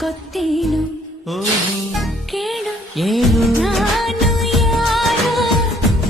ಗೊತ್ತೇನು ಓಹೋ ಕೇಳು ಏನು ನಾನು ಯಾರು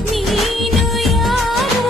ನೀನು ಯಾರು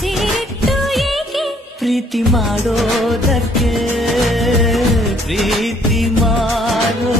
ಸೇರಿಟ್ಟು ಏಕೆ ಪ್ರೀತಿ ಮಾಡೋದಕ್ಕೆ ಪ್ರೀತಿ ಮಾರೋ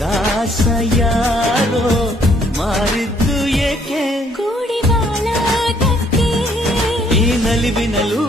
ದಾಸ ಯಾರೋ ಮಾರಿದ್ದು ಏಕೆ ಕೂಡಿ ಬಾಳೋದಕ್ಕೆ ಈ ನಲಿವಿನಲು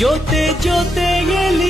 yo te, yo te y el